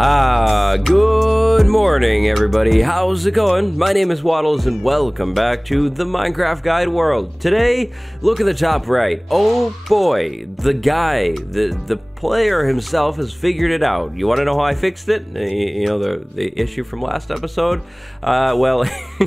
Ah, good morning, everybody. How's it going? My name is Wattles, and welcome back to the Minecraft Guide World. Today, look at the top right. Oh boy, the guy, the the player himself has figured it out. You want to know how I fixed it? You know the the issue from last episode. Uh, well,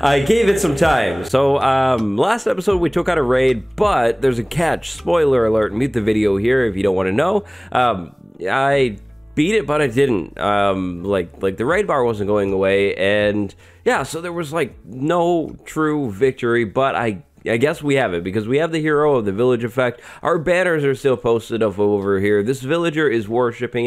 I gave it some time. So um, last episode we took out a raid, but there's a catch. Spoiler alert! Mute the video here if you don't want to know. Um, I beat it, but I didn't. Um, like like the raid bar wasn't going away, and yeah, so there was like no true victory. But I I guess we have it because we have the hero of the village effect. Our banners are still posted up over here. This villager is worshipping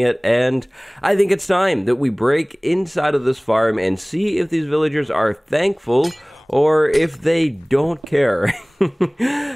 it, and I think it's time that we break inside of this farm and see if these villagers are thankful or if they don't care.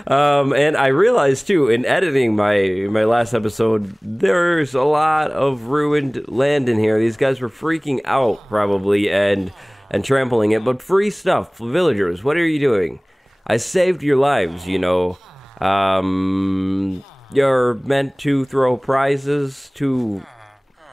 um, and I realized too in editing my my last episode, there's a lot of ruined land in here. These guys were freaking out probably and and trampling it. But free stuff, villagers. What are you doing? I saved your lives. You know. Um, you're meant to throw prizes to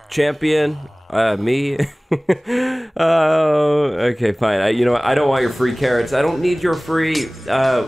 champion uh, me. uh, okay, fine. I, you know, I don't want your free carrots. I don't need your free. Uh,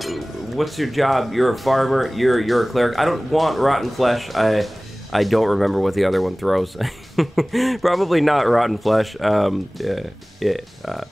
what's your job? You're a farmer. You're you're a cleric. I don't want rotten flesh. I I don't remember what the other one throws. Probably not rotten flesh. Um, yeah, yeah. Uh,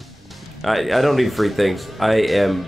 I I don't need free things. I am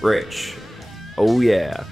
rich. Oh yeah.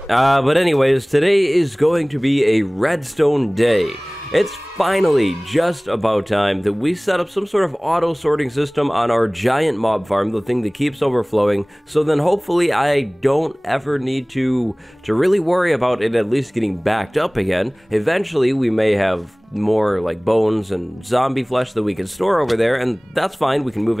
Uh, but anyways, today is going to be a redstone day. It's finally just about time that we set up some sort of auto sorting system on our giant mob farm, the thing that keeps overflowing, so then hopefully I don't ever need to to really worry about it at least getting backed up again. Eventually we may have more like bones and zombie flesh that we can store over there, and that's fine, we can move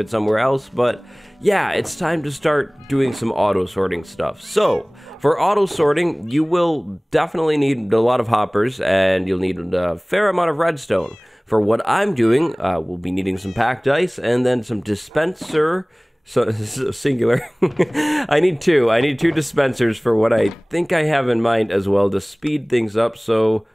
it somewhere else, but yeah, it's time to start doing some auto sorting stuff. So, for auto sorting, you will definitely need a lot of hoppers and you'll need a fair amount of redstone. For what I'm doing, uh, we'll be needing some packed ice and then some dispenser. So singular. I need two. I need two dispensers for what I think I have in mind as well to speed things up. So,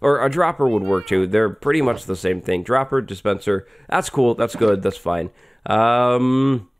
or a dropper would work too. They're pretty much the same thing. Dropper, dispenser. That's cool. That's good. That's fine. Um,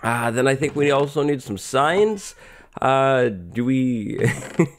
uh, then I think we also need some signs. Uh, do we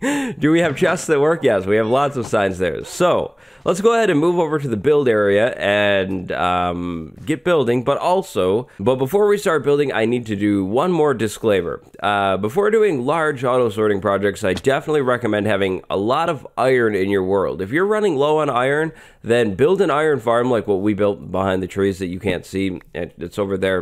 do we have chests that work? Yes, we have lots of signs there. So let's go ahead and move over to the build area and um, get building. But also, but before we start building, I need to do one more disclaimer. Uh, before doing large auto sorting projects, I definitely recommend having a lot of iron in your world. If you're running low on iron, then build an iron farm like what we built behind the trees that you can't see. It's over there.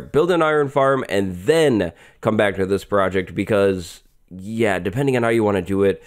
Build an iron farm and then come back to this project because yeah, depending on how you want to do it,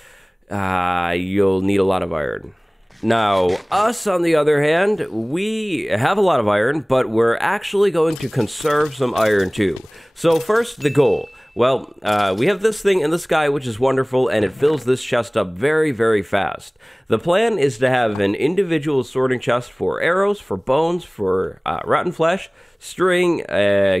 uh, you'll need a lot of iron. Now, us, on the other hand, we have a lot of iron, but we're actually going to conserve some iron too. So first, the goal. Well, uh, we have this thing in the sky, which is wonderful, and it fills this chest up very, very fast. The plan is to have an individual sorting chest for arrows, for bones, for uh, rotten flesh, string, uh,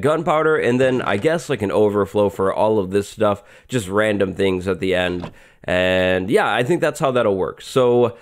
gunpowder, and then I guess like an overflow for all of this stuff, just random things at the end. And yeah, I think that's how that'll work. So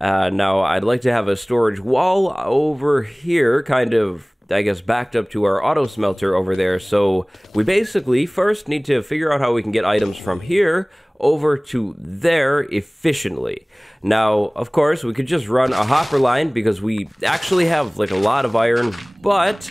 uh, now I'd like to have a storage wall over here, kind of I guess, backed up to our auto smelter over there. So we basically first need to figure out how we can get items from here over to there efficiently. Now, of course, we could just run a hopper line because we actually have like a lot of iron, but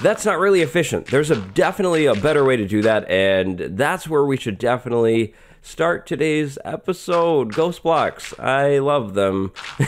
that's not really efficient. There's a definitely a better way to do that, and that's where we should definitely start today's episode. Ghost blocks. I love them.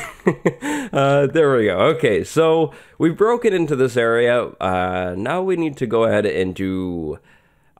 uh, there we go. Okay, so we've broken into this area. Uh, now we need to go ahead and do.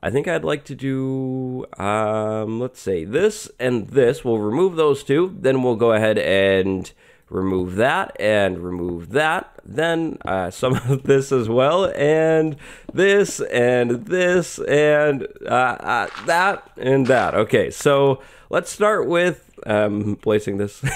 I think I'd like to do, um, let's say this and this. We'll remove those two. Then we'll go ahead and remove that and remove that. Then uh, some of this as well, and this and this and uh, uh, that and that. Okay, so let's start with um, placing this.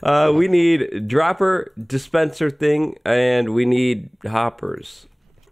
Uh, we need dropper dispenser thing, and we need hoppers.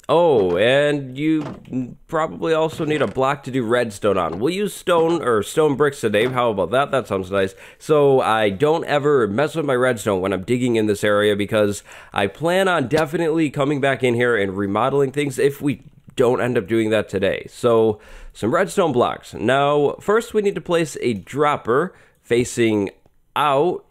Oh, and you probably also need a block to do redstone on. We'll use stone or stone bricks today. How about that? That sounds nice. So I don't ever mess with my redstone when I'm digging in this area because I plan on definitely coming back in here and remodeling things if we don't end up doing that today. So some redstone blocks. Now, first we need to place a dropper facing out.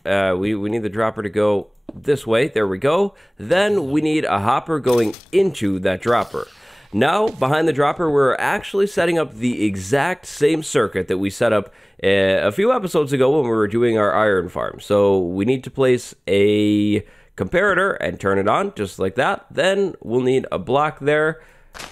Uh, we, we need the dropper to go this way. There we go. Then we need a hopper going into that dropper. Now, behind the dropper, we're actually setting up the exact same circuit that we set up uh, a few episodes ago when we were doing our iron farm. So we need to place a comparator and turn it on just like that. Then we'll need a block there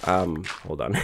um, hold on.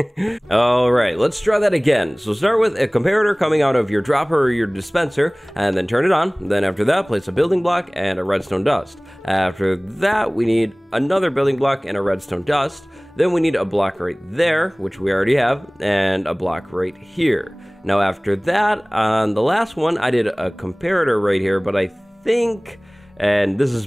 All right, let's try that again. So start with a comparator coming out of your dropper or your dispenser, and then turn it on. Then after that, place a building block and a redstone dust. After that, we need another building block and a redstone dust. Then we need a block right there, which we already have, and a block right here. Now after that, on the last one, I did a comparator right here, but I think, and this is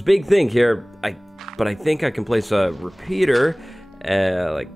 big thing here, I, but I think I can place a repeater uh, like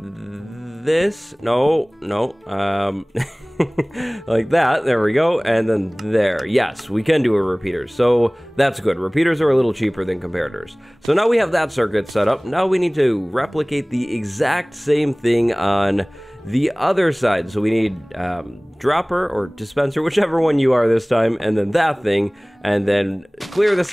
this no no um like that there we go and then there yes we can do a repeater so that's good repeaters are a little cheaper than comparators. So now we have that circuit set up now we need to replicate the exact same thing on the other side. So we need um, dropper or dispenser, whichever one you are this time, and then that thing, and then clear this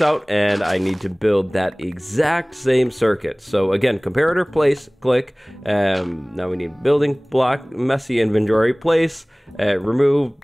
out, and I need to build that exact same circuit. So again, comparator, place, click. Um, now we need building block, messy inventory, place, uh, remove,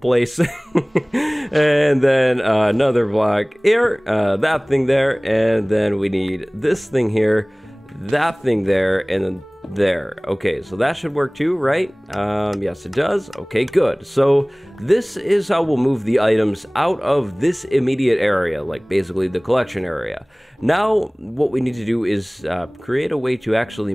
place and then uh, another block here uh, that thing there and then we need this thing here that thing there and then there. Okay, so that should work too, right? Um, yes, it does. Okay, good. So this is how we'll move the items out of this immediate area, like basically the collection area. Now, what we need to do is uh, create a way to actually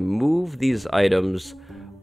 move these items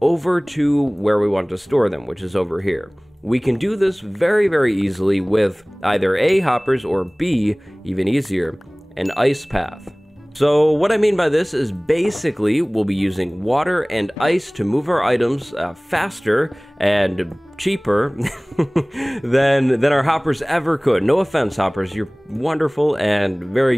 over to where we want to store them, which is over here. We can do this very, very easily with either A, hoppers, or B, even easier, an ice path. So what I mean by this is basically we'll be using water and ice to move our items uh, faster and cheaper than than our hoppers ever could. No offense, hoppers, you're wonderful and very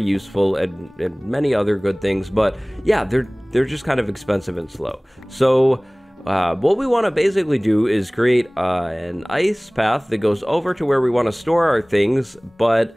useful and, and many other good things, but yeah, they're they're just kind of expensive and slow. So uh, what we want to basically do is create uh, an ice path that goes over to where we want to store our things, but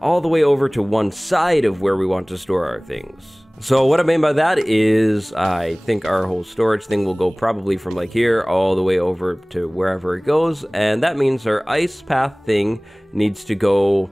all the way over to one side of where we want to store our things. So what I mean by that is I think our whole storage thing will go probably from like here all the way over to wherever it goes. And that means our ice path thing needs to go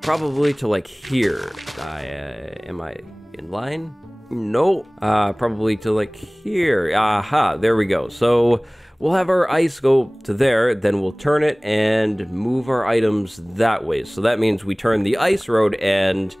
probably to like here. I, uh, am I in line? No, uh, probably to like here. Aha, there we go. So We'll have our ice go to there, then we'll turn it and move our items that way. So that means we turn the ice road and,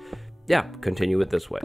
yeah, continue it this way.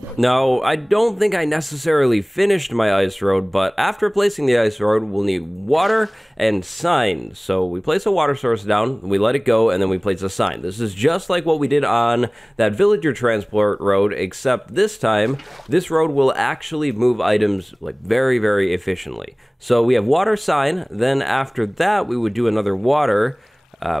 Now, I don't think I necessarily finished my ice road, but after placing the ice road, we'll need water and sign. So we place a water source down, we let it go, and then we place a sign. This is just like what we did on that villager transport road, except this time, this road will actually move items like very, very efficiently. So we have water sign, then after that, we would do another water, uh,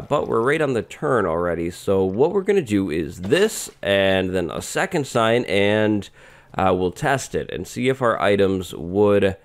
but we're right on the turn already. So what we're going to do is this and then a second sign and uh, we'll test it and see if our items would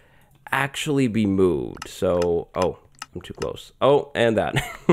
actually be moved. So, oh, I'm too close. Oh, and that.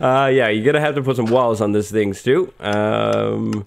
uh, yeah, you're going to have to put some walls on this things too. Um,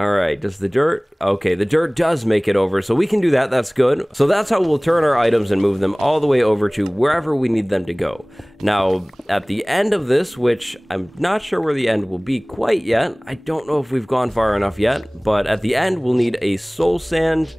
all right, does the dirt? Okay, the dirt does make it over, so we can do that. That's good. So that's how we'll turn our items and move them all the way over to wherever we need them to go. Now, at the end of this, which I'm not sure where the end will be quite yet, I don't know if we've gone far enough yet, but at the end, we'll need a soul sand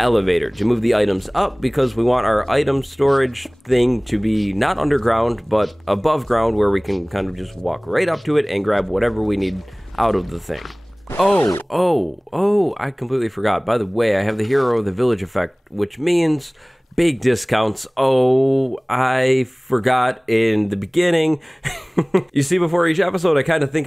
elevator to move the items up because we want our item storage thing to be not underground, but above ground where we can kind of just walk right up to it and grab whatever we need out of the thing. Oh, oh, oh, I completely forgot. By the way, I have the hero of the village effect, which means big discounts. Oh, I forgot in the beginning. you see, before each episode, I kind of think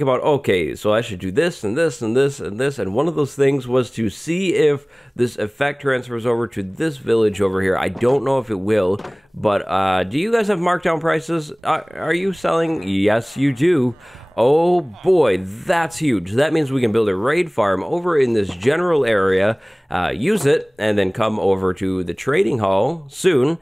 about, okay, so I should do this and this and this and this. And one of those things was to see if this effect transfers over to this village over here. I don't know if it will, but uh, do you guys have markdown prices? Uh, are you selling? Yes, you do. Oh boy, that's huge. That means we can build a raid farm over in this general area, uh, use it, and then come over to the trading hall soon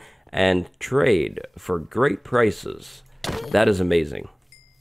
and trade for great prices. That is amazing.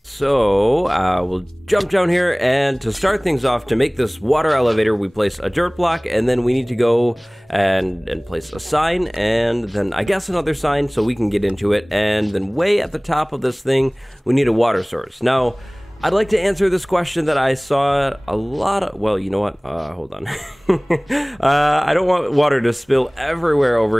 So uh, we'll jump down here and to start things off, to make this water elevator, we place a dirt block and then we need to go and, and place a sign and then I guess another sign so we can get into it. And then way at the top of this thing, we need a water source. Now, I'd like to answer this question that I saw a lot of. Well, you know what? Uh, hold on. uh, I don't want water to spill everywhere over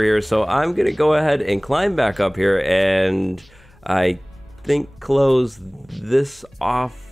here, so I'm gonna go ahead and climb back up here, and I think close this off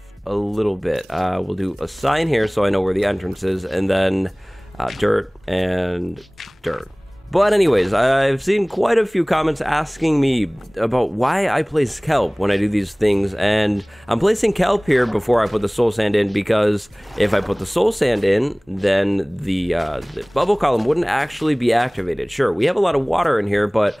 a little bit. Uh, we'll do a sign here so I know where the entrance is, and then uh, dirt and dirt. But anyways, I've seen quite a few comments asking me about why I place kelp when I do these things, and I'm placing kelp here before I put the soul sand in because if I put the soul sand in, then the, uh, the bubble column wouldn't actually be activated. Sure, we have a lot of water in here, but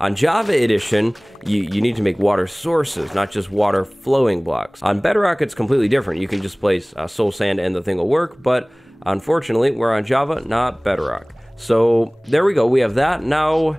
on Java Edition, you, you need to make water sources, not just water flowing blocks. On Bedrock, it's completely different. You can just place uh, soul sand and the thing will work, but unfortunately, we're on Java, not Bedrock. So there we go. We have that. Now,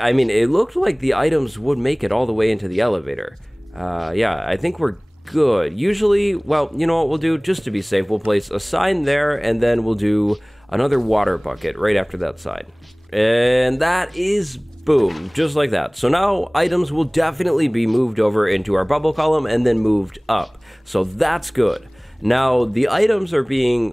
I mean, it looked like the items would make it all the way into the elevator. Uh, yeah, I think we're good. Usually, well, you know what we'll do? Just to be safe, we'll place a sign there, and then we'll do another water bucket right after that sign. And that is boom, just like that. So now items will definitely be moved over into our bubble column and then moved up. So that's good. Now, the items are being,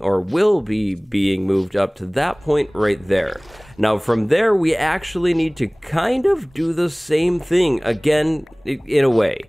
or will be being moved up to that point right there. Now, from there, we actually need to kind of do the same thing again, in a way.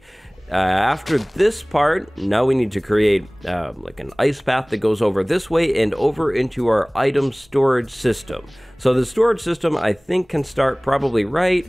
Uh, after this part, now we need to create um, like an ice path that goes over this way and over into our item storage system. So the storage system, I think, can start probably right.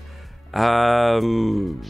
Um,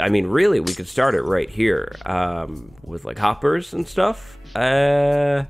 I mean, really, we could start it right here um, with like hoppers and stuff. Uh,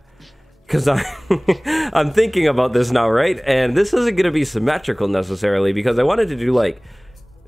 because I'm, I'm thinking about this now, right? And this isn't going to be symmetrical necessarily because I wanted to do like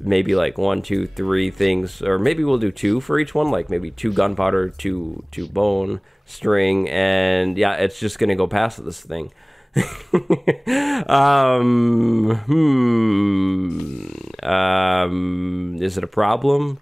maybe like one, two, three things, or maybe we'll do two for each one, like maybe two gunpowder, two, two bone, string, and yeah, it's just going to go past this thing. um, hmm, um, is it a problem?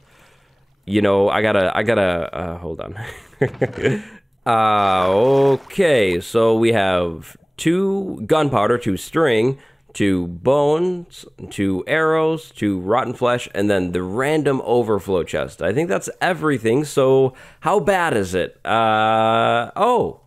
You know, I gotta, I gotta, uh, hold on. Uh, okay, so we have two gunpowder, two string, two bones, two arrows, two rotten flesh, and then the random overflow chest. I think that's everything. So how bad is it? Uh, oh,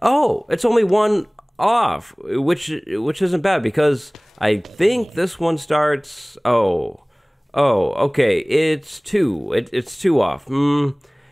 oh, it's only one off, which which isn't bad because I think this one starts. Oh, oh, okay, it's two. It, it's two off. Hmm.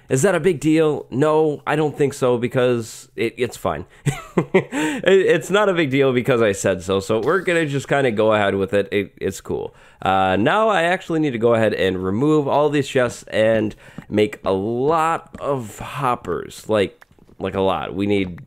Is that a big deal? No, I don't think so because it, it's fine. it, it's not a big deal because I said so. So we're going to just kind of go ahead with it. it it's cool. Uh, now I actually need to go ahead and remove all these chests and make a lot of hoppers. Like, like a lot. We need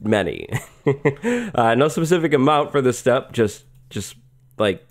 many. uh, no specific amount for this step, just, just like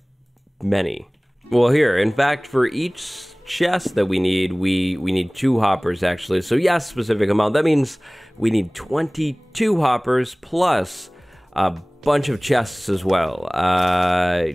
many. Well, here, in fact, for each chest that we need, we, we need two hoppers actually. So yes, specific amount. That means we need 22 hoppers plus a bunch of chests as well. Uh,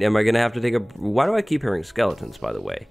am I to have to take a... Why do I keep hearing skeletons, by the way?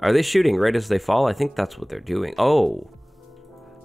Are they shooting right as they fall? I think that's what they're doing. Oh.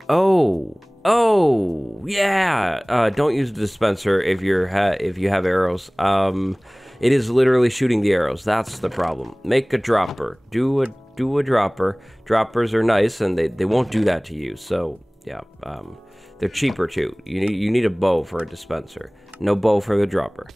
Oh. Oh. Yeah. Uh, don't use the dispenser if you're if you have arrows. Um, it is literally shooting the arrows. That's the problem. Make a dropper. Do a do a dropper. Droppers are nice, and they, they won't do that to you. So, yeah, um, they're cheaper, too. You need, you need a bow for a dispenser. No bow for the dropper.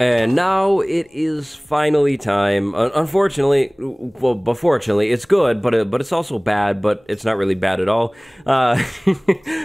And now it is finally time. unfortunately, well, but fortunately, it's good, but it, but it's also bad. But it's not really bad at all. Uh,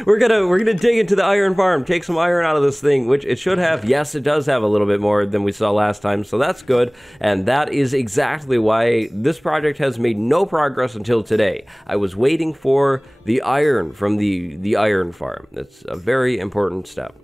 we're gonna we're gonna dig into the iron farm, take some iron out of this thing, which it should have. Yes, it does have a little bit more than we saw last time, so that's good. And that is exactly why this project has made no progress until today. I was waiting for the iron from the the iron farm. That's a very important step.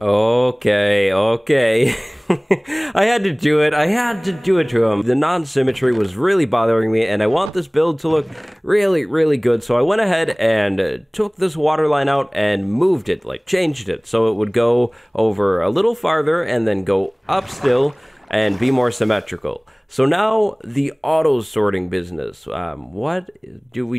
Okay, okay. I had to do it. I had to do it to him. The non-symmetry was really bothering me, and I want this build to look really, really good. So I went ahead and uh, took this water line out and moved it, like changed it, so it would go over a little farther and then go up still and be more symmetrical. So now the auto sorting business. Um, what do we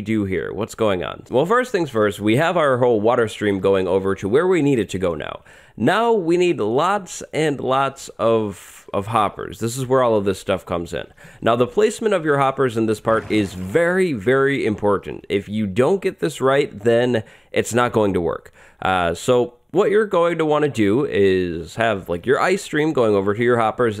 do here? What's going on? Well, first things first, we have our whole water stream going over to where we need it to go now. Now we need lots and lots of, of hoppers. This is where all of this stuff comes in. Now the placement of your hoppers in this part is very, very important. If you don't get this right, then it's not going to work. Uh, so what you're going to want to do is have like your ice stream going over to your hoppers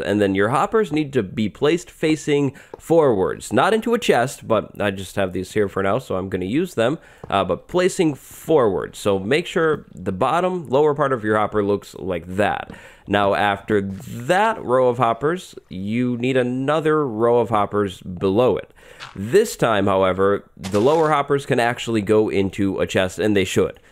and then your hoppers need to be placed facing forwards. Not into a chest but i just have these here for now so i'm going to use them uh, but placing forward so make sure the bottom lower part of your hopper looks like that. Now after that row of hoppers you need another row of hoppers below it this time however the lower hoppers can actually go into a chest and they should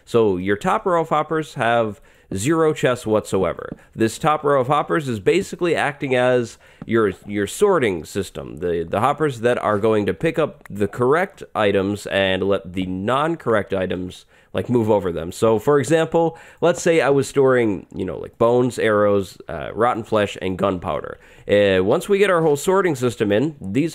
so your top row of hoppers have zero chests whatsoever. This top row of hoppers is basically acting as your your sorting system. The the hoppers that are going to pick up the correct items and let the non-correct items like move over them. So for example, let's say I was storing, you know, like bones, arrows, uh, rotten flesh, and gunpowder. Uh, once we get our whole sorting system in, these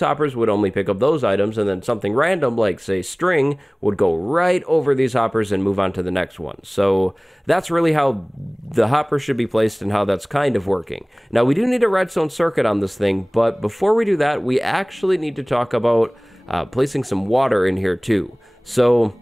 hoppers would only pick up those items, and then something random like say string would go right over these hoppers and move on to the next one. So that's really how the hopper should be placed and how that's kind of working. Now we do need a redstone circuit on this thing, but before we do that, we actually need to talk about uh, placing some water in here too. So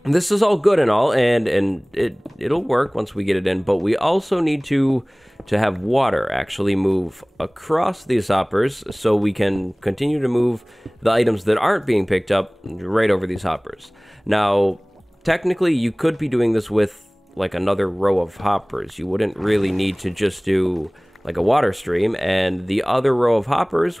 this is all good and all, and and it it'll work once we get it in. But we also need to to have water actually move across these hoppers, so we can continue to move the items that aren't being picked up right over these hoppers. Now, technically, you could be doing this with like another row of hoppers. You wouldn't really need to just do like a water stream, and the other row of hoppers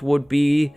would be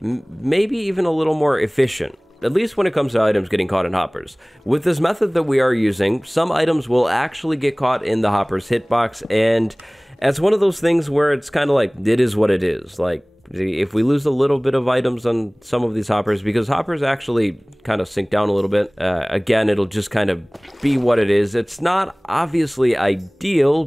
maybe even a little more efficient at least when it comes to items getting caught in hoppers. With this method that we are using, some items will actually get caught in the hopper's hitbox, and it's one of those things where it's kind of like, it is what it is. Like, if we lose a little bit of items on some of these hoppers, because hoppers actually kind of sink down a little bit, uh, again, it'll just kind of be what it is. It's not obviously ideal,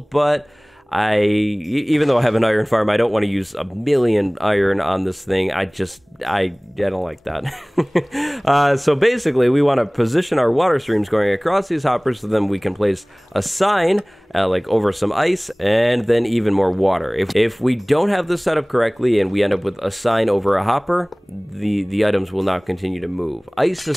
but I, even though I have an iron farm, I don't want to use a million iron on this thing. I just, I, I don't like that. uh, so basically, we want to position our water streams going across these hoppers so then we can place a sign uh, like over some ice and then even more water. If, if we don't have this set up correctly and we end up with a sign over a hopper, the, the items will not continue to move. Ice is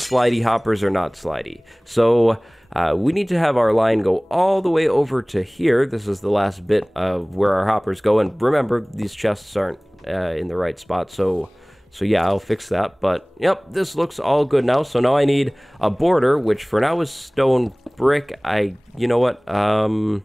slidey, hoppers are not slidey. So uh, we need to have our line go all the way over to here. This is the last bit of where our hoppers go. And remember, these chests aren't uh, in the right spot. So, so yeah, I'll fix that. But yep, this looks all good now. So now I need a border, which for now is stone brick. I, you know what? Um,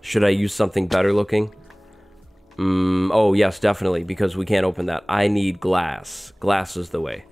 should I use something better looking? Mm, oh, yes, definitely, because we can't open that. I need glass. Glass is the way.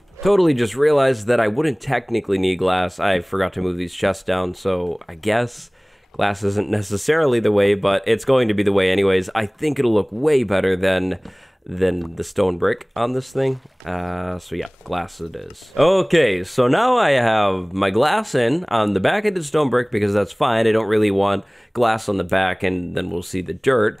Totally just realized that I wouldn't technically need glass. I forgot to move these chests down, so I guess glass isn't necessarily the way, but it's going to be the way anyways. I think it'll look way better than than the stone brick on this thing. Uh, so yeah, glass it is. Okay, so now I have my glass in on the back of the stone brick because that's fine. I don't really want glass on the back and then we'll see the dirt.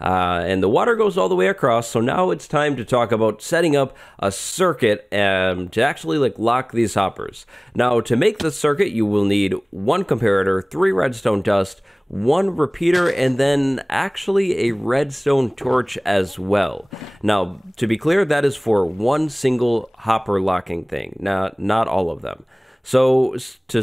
Uh, and the water goes all the way across. So now it's time to talk about setting up a circuit um, to actually like lock these hoppers. Now to make the circuit, you will need one comparator, three redstone dust, one repeater, and then actually a redstone torch as well. Now, to be clear, that is for one single hopper locking thing, not, not all of them. So to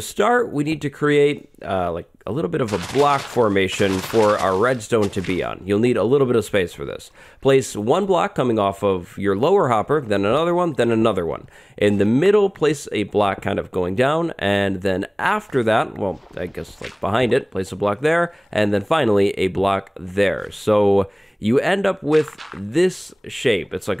start, we need to create uh, like a little bit of a block formation for our redstone to be on. You'll need a little bit of space for this. Place one block coming off of your lower hopper, then another one, then another one. In the middle, place a block kind of going down, and then after that, well, I guess like behind it, place a block there, and then finally a block there. So you end up with this shape. It's like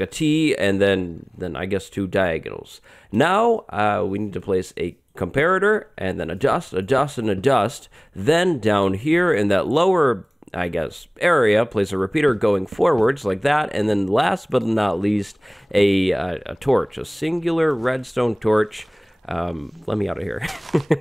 a T and then, then I guess two diagonals. Now uh, we need to place a comparator and then a dust, a adjust, and adjust. Then down here in that lower, I guess, area, place a repeater going forwards like that. And then last but not least, a, uh, a torch, a singular redstone torch. Um, let me out of here.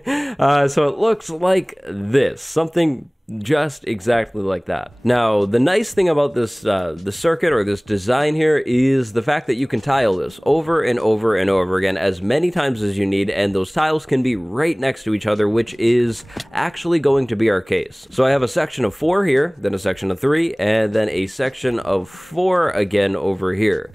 uh, so it looks like this, something just exactly like that. Now, the nice thing about this uh, the circuit or this design here is the fact that you can tile this over and over and over again as many times as you need, and those tiles can be right next to each other, which is actually going to be our case. So I have a section of four here, then a section of three, and then a section of four again over here.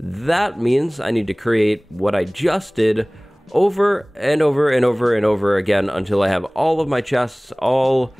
That means I need to create what I just did over and over and over and over again until I have all of my chests all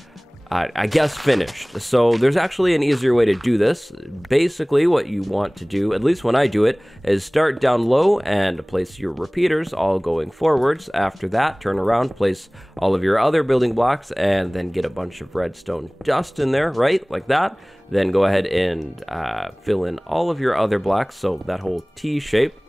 uh, I guess finished. So there's actually an easier way to do this. Basically what you want to do, at least when I do it, is start down low and place your repeaters all going forwards. After that, turn around, place all of your other building blocks, and then get a bunch of redstone dust in there, right? Like that. Then go ahead and uh, fill in all of your other blocks, so that whole T shape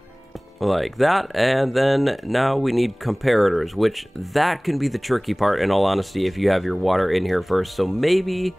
like that and then now we need comparators which that can be the tricky part in all honesty if you have your water in here first. So maybe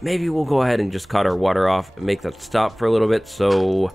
maybe we'll go ahead and just cut our water off and make that stop for a little bit. So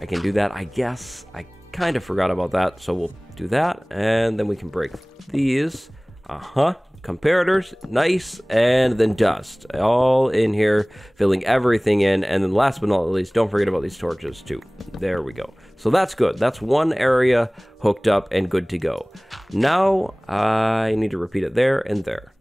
I can do that I guess. I kind of forgot about that so we'll do that and then we can break these. Uh-huh comparators, nice, and then dust. All in here, filling everything in. And then last but not least, don't forget about these torches too. There we go. So that's good. That's one area hooked up and good to go. Now I need to repeat it there and there.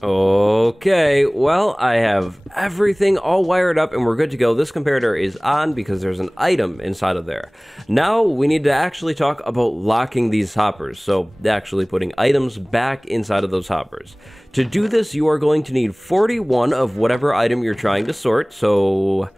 Okay, well, I have everything all wired up and we're good to go. This comparator is on because there's an item inside of there. Now we need to actually talk about locking these hoppers, so actually putting items back inside of those hoppers. To do this, you are going to need 41 of whatever item you're trying to sort, so...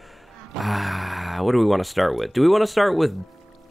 Uh, what do we want to start with? Do we want to start with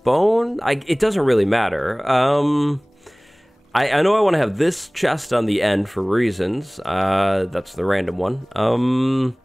bone? I, it doesn't really matter. Um... I, I know I want to have this chest on the end for reasons. Uh, that's the random one. Um,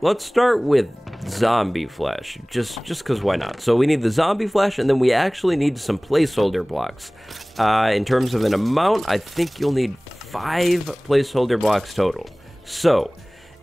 let's start with zombie flesh, just just because why not? So we need the zombie flesh, and then we actually need some placeholder blocks. Uh, in terms of an amount, I think you'll need five placeholder blocks total. So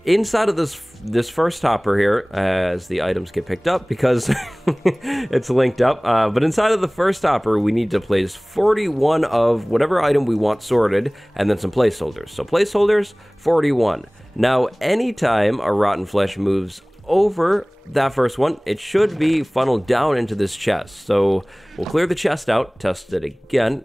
inside of this this first hopper here as the items get picked up because it's linked up uh, but inside of the first hopper we need to place 41 of whatever item we want sorted and then some placeholders. So placeholders 41 now anytime a rotten flesh moves over that first one, it should be funneled down into this chest. So we'll clear the chest out, test it again.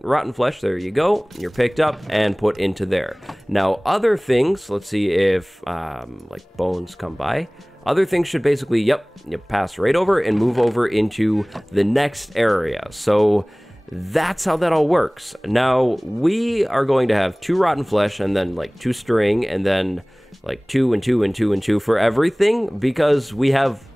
Rotten flesh, there you go. You're picked up and put into there. Now, other things, let's see if um, like bones come by. Other things should basically, yep, you pass right over and move over into the next area. So that's how that all works. Now, we are going to have two rotten flesh and then like two string and then like two and two and two and two for everything because we have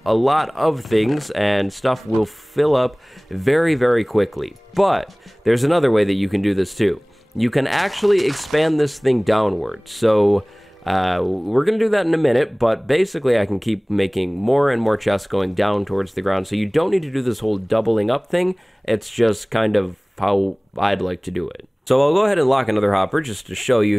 a lot of things and stuff will fill up very, very quickly. But there's another way that you can do this too. You can actually expand this thing downward. So uh, we're going to do that in a minute, but basically I can keep making more and more chests going down towards the ground. So you don't need to do this whole doubling up thing. It's just kind of how I'd like to do it. So I'll go ahead and lock another hopper just to show you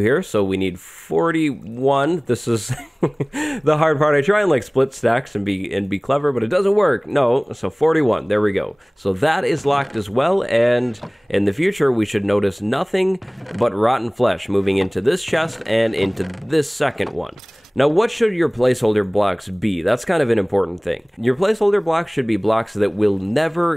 here. So we need 41. This is the hard part. I try and like split stacks and be and be clever, but it doesn't work. No, so 41. There we go. So that is locked as well. And in the future, we should notice nothing but rotten flesh moving into this chest and into this second one. Now, what should your placeholder blocks be? That's kind of an important thing. Your placeholder blocks should be blocks that will never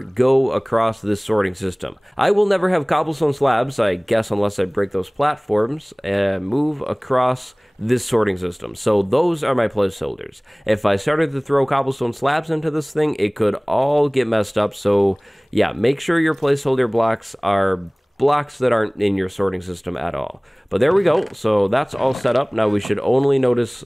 go across this sorting system. I will never have cobblestone slabs, I guess, unless I break those platforms and move across this sorting system. So those are my placeholders. If I started to throw cobblestone slabs into this thing, it could all get messed up. So yeah, make sure your placeholder blocks are blocks that aren't in your sorting system at all. But there we go. So that's all set up. Now we should only notice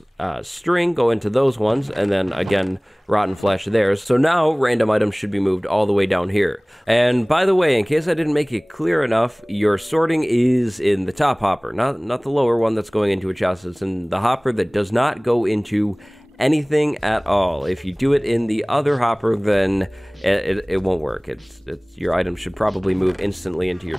uh, string go into those ones, and then again, rotten flesh there. So now random items should be moved all the way down here. And by the way, in case I didn't make it clear enough, your sorting is in the top hopper, not, not the lower one that's going into a chest. It's in the hopper that does not go into anything at all. If you do it in the other hopper, then it, it, it, won't work. It's, it's your item should probably move instantly into your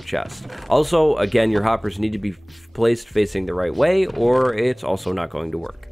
chest. Also, again, your hoppers need to be placed facing the right way, or it's also not going to work.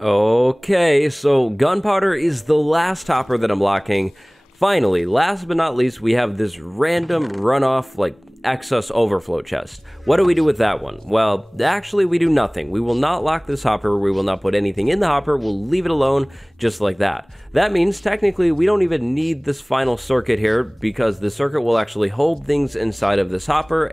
Okay, so gunpowder is the last hopper that I'm locking. Finally, last but not least, we have this random runoff, like, excess overflow chest. What do we do with that one? Well, actually we do nothing. We will not lock this hopper, we will not put anything in the hopper, we'll leave it alone just like that. That means technically we don't even need this final circuit here because the circuit will actually hold things inside of this hopper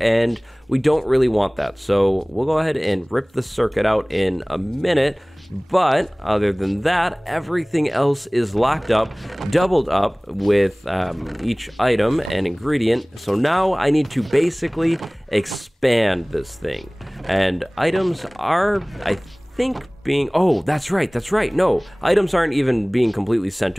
and we don't really want that. So we'll go ahead and rip the circuit out in a minute but other than that, everything else is locked up, doubled up with um, each item and ingredient. So now I need to basically expand this thing. And items are, I think being oh that's right that's right. No items aren't even being completely sent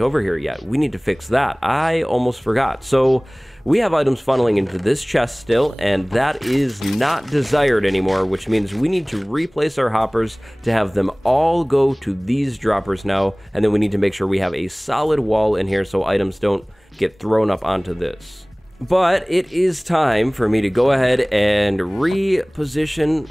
over here yet. We need to fix that. I almost forgot. So we have items funneling into this chest still, and that is not desired anymore, which means we need to replace our hoppers to have them all go to these droppers now, and then we need to make sure we have a solid wall in here so items don't get thrown up onto this. But it is time for me to go ahead and reposition,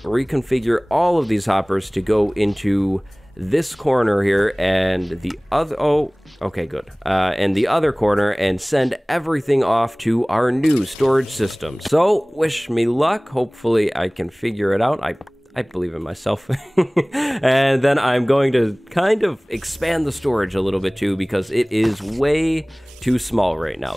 reconfigure all of these hoppers to go into this corner here and the other oh okay good uh, and the other corner and send everything off to our new storage system so wish me luck hopefully I can figure it out I I believe in myself. and then I'm going to kind of expand the storage a little bit too because it is way too small right now.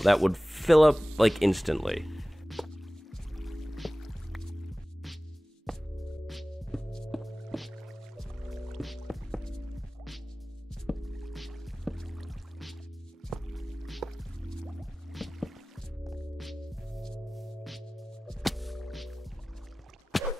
That would fill up like instantly.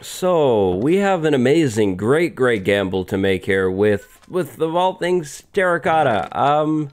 So, we have an amazing, great, great gamble to make here with, with of all things, terracotta. Um,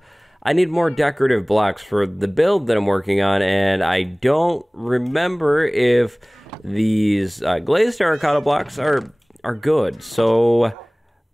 I need more decorative blocks for the build that I'm working on, and I don't remember if these uh, glazed terracotta blocks are are good. So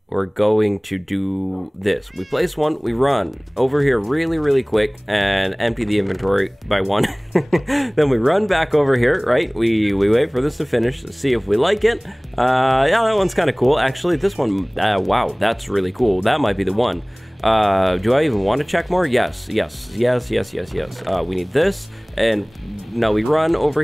we're going to do this. We place one, we run over here really, really quick and empty the inventory by one. then we run back over here, right? We, we wait for this to finish, see if we like it. Uh, yeah, that one's kind of cool. Actually, this one, uh, wow, that's really cool. That might be the one. Uh, do I even want to check more? Yes, yes, yes, yes, yes, yes. Uh, we need this, and now we run over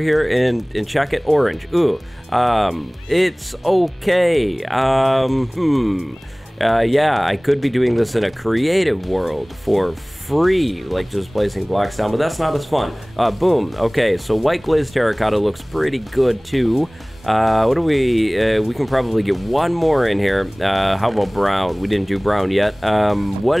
here and, and check it. Orange, ooh. Um, it's okay. Um, hmm. Uh, yeah, I could be doing this in a creative world for free, like just placing blocks down, but that's not as fun. Uh, boom. Okay, so white glazed terracotta looks pretty good too. Uh, what do we, uh, we can probably get one more in here. Uh, how about brown? We didn't do brown yet. Um, what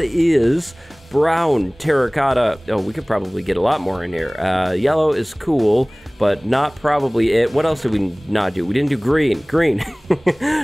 is brown terracotta? Oh, we could probably get a lot more in here. Uh, yellow is cool but not probably it. What else did we not do? We didn't do green. Green.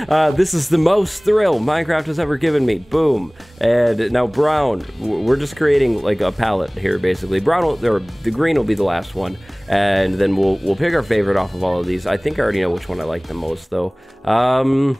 uh, this is the most thrill Minecraft has ever given me. Boom. And now brown. We're just creating like a palette here, basically. Brown, will, or the green will be the last one, and then we'll we'll pick our favorite off of all of these. I think I already know which one I like the most, though. Um,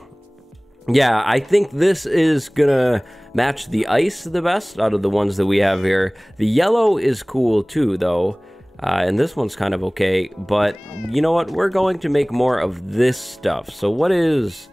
yeah, I think this is gonna match the ice the best out of the ones that we have here. The yellow is cool too, though. Uh, and this one's kind of okay, but you know what? We're going to make more of this stuff. So what is...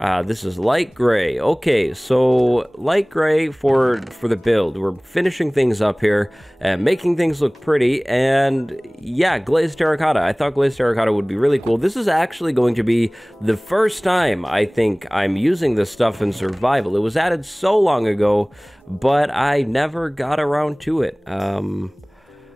Uh, this is light gray. Okay, so light gray for for the build. We're finishing things up here and making things look pretty. And yeah, glazed terracotta. I thought glazed terracotta would be really cool. This is actually going to be the first time I think I'm using this stuff in survival. It was added so long ago, but I never got around to it. Um,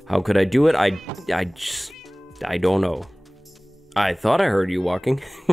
how could I do it? I I just I don't know. I thought I heard you walking.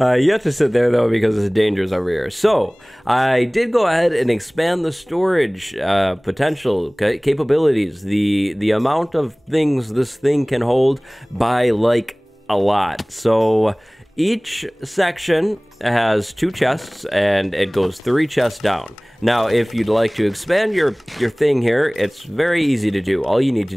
uh, you have to sit there though because it's dangerous over here. So I did go ahead and expand the storage uh, potential capabilities, the the amount of things this thing can hold by like a lot. So each section has two chests and it goes three chests down. Now, if you'd like to expand your your thing here, it's very easy to do. All you need to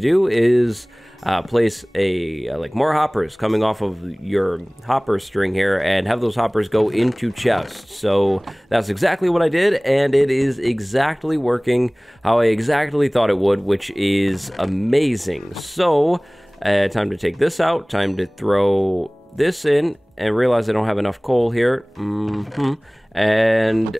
do is uh, place a uh, like more hoppers coming off of your hopper string here and have those hoppers go into chests. So that's exactly what I did and it is exactly working how I exactly thought it would, which is amazing. So uh, time to take this out, time to throw this in and realize I don't have enough coal here. Mm -hmm. And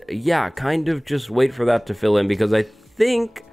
yeah, kind of just wait for that to fill in because I think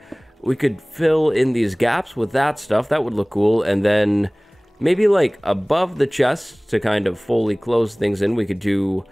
we could fill in these gaps with that stuff. That would look cool. And then maybe like above the chest to kind of fully close things in, we could do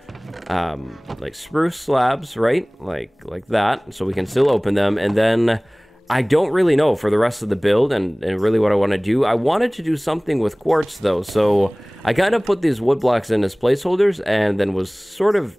um, like spruce slabs, right? Like, like that. So we can still open them. And then I don't really know for the rest of the build and, and really what I want to do. I wanted to do something with quartz though. So I kind of put these wood blocks in as placeholders and then was sort of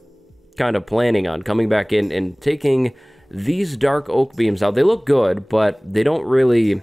kind of planning on coming back in and taking these dark oak beams out. They look good, but they don't really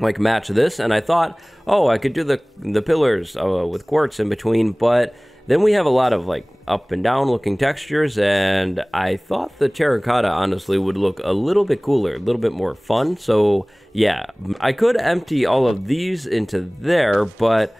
like match this. And I thought, oh, I could do the the pillars uh, with quartz in between, but then we have a lot of like up and down looking textures, and I thought the terracotta honestly would look a little bit cooler, a little bit more fun. So yeah, I could empty all of these into there, but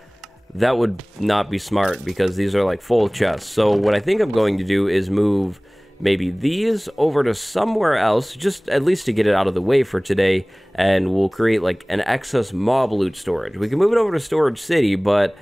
that would not be smart because these are like full chests. So what I think I'm going to do is move maybe these over to somewhere else, just at least to get it out of the way for today, and we'll create like an excess mob loot storage. We can move it over to Storage City, but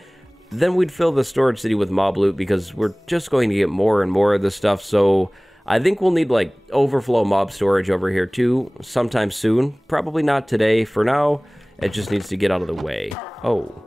then we'd fill the Storage City with mob loot because we're just going to get more and more of this stuff, so I think we'll need like overflow mob storage over here too, sometime soon. Probably not today. For now, it just needs to get out of the way. Oh.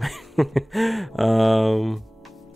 um,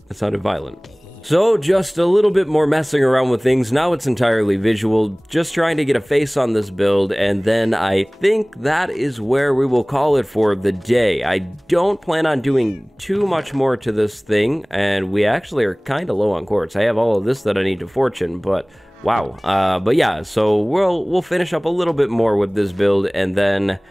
that sounded violent. So just a little bit more messing around with things, now it's entirely visual, just trying to get a face on this build, and then I think that is where we will call it for the day. I don't plan on doing too much more to this thing, and we actually are kind of low on quartz. I have all of this that I need to fortune, but wow. Uh, but yeah, so we'll, we'll finish up a little bit more with this build, and then,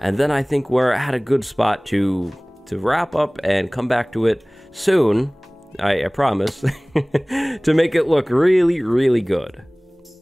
and then I think we're at a good spot to, to wrap up and come back to it soon I, I promise, to make it look really, really good.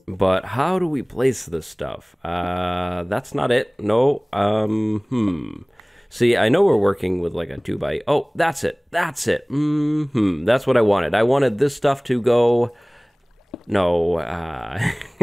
But how do we place this stuff? Uh, that's not it. No, um, hmm. See, I know we're working with like a 2 by Oh, that's it. That's it. Mm hmm. That's what I wanted. I wanted this stuff to go... No, uh,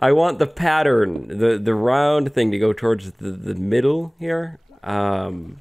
I want the pattern, the, the round thing to go towards the, the middle here. Um,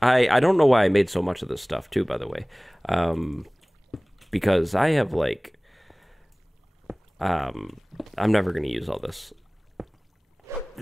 I, I don't know why I made so much of this stuff too, by the way um, because I have like, um, I'm never going to use all this.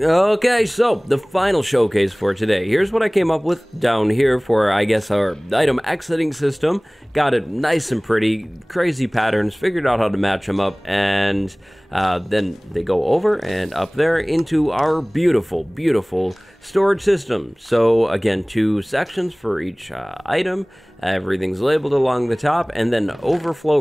Okay, so the final showcase for today. Here's what I came up with down here for, I guess, our item exiting system. Got it nice and pretty, crazy patterns, figured out how to match them up, and uh, then they go over and up there into our beautiful, beautiful storage system. So again, two sections for each uh, item, Everything's labeled along the top and then overflow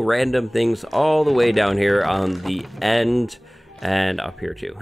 random things all the way down here on the end and up here too.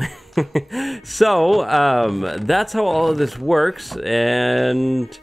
so um, that's how all of this works and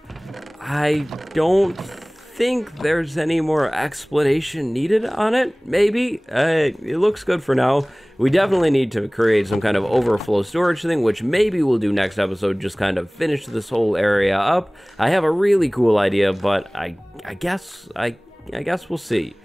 I don't think there's any more explanation needed on it. Maybe. Uh, it looks good for now. We definitely need to create some kind of overflow storage thing, which maybe we'll do next episode, just kind of finish this whole area up. I have a really cool idea, but I, I guess, I, I guess we'll see.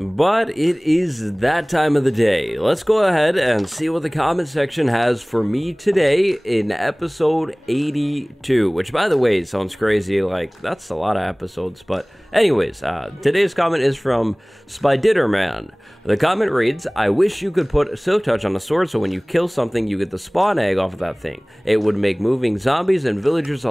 But it is that time of the day. Let's go ahead and see what the comment section has for me today in episode 82. Which, by the way, sounds crazy. Like, that's a lot of episodes. But, anyways, uh, today's comment is from Spyditterman. The comment reads, I wish you could put a Silk Touch on a sword so when you kill something, you get the spawn egg off of that thing. It would make moving zombies and villagers a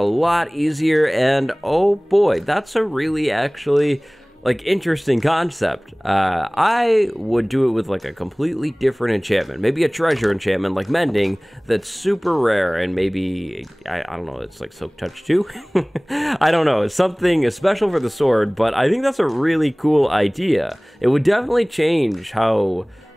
lot easier, and oh boy, that's a really actually like interesting concept. Uh, I would do it with like a completely different enchantment, maybe a treasure enchantment like mending that's super rare and maybe I, I don't know, it's like silk touch too. I don't know, something special for the sword, but I think that's a really cool idea. It would definitely change how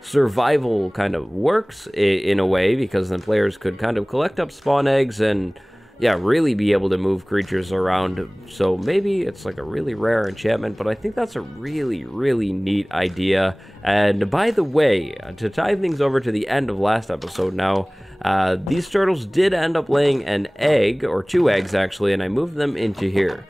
survival kind of works in a way because then players could kind of collect up spawn eggs and yeah, really be able to move creatures around. So maybe it's like a really rare enchantment, but I think that's a really, really neat idea. And by the way, uh, to tie things over to the end of last episode now, uh, these turtles did end up laying an egg, or two eggs actually, and I moved them into here.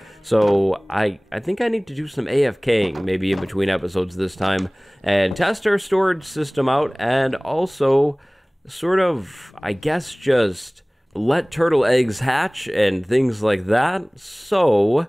So I, I think I need to do some AFKing maybe in between episodes this time and test our storage system out and also sort of, I guess, just let turtle eggs hatch and things like that. So,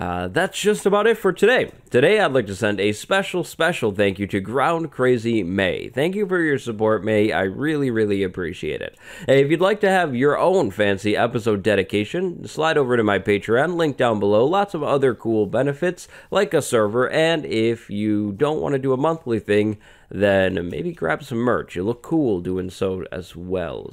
uh, that's just about it for today. Today, I'd like to send a special, special thank you to Ground Crazy May. Thank you for your support, May. I really, really appreciate it. Hey, if you'd like to have your own fancy episode dedication, slide over to my Patreon, link down below. Lots of other cool benefits, like a server, and if you don't want to do a monthly thing, then maybe grab some merch. You look cool doing so as well.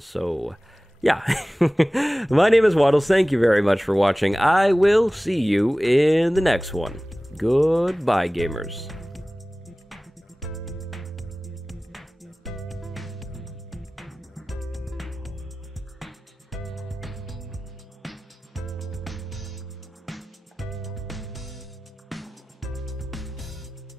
So, yeah. My name is Wattles. Thank you very much for watching. I will see you in the next one. Goodbye, gamers.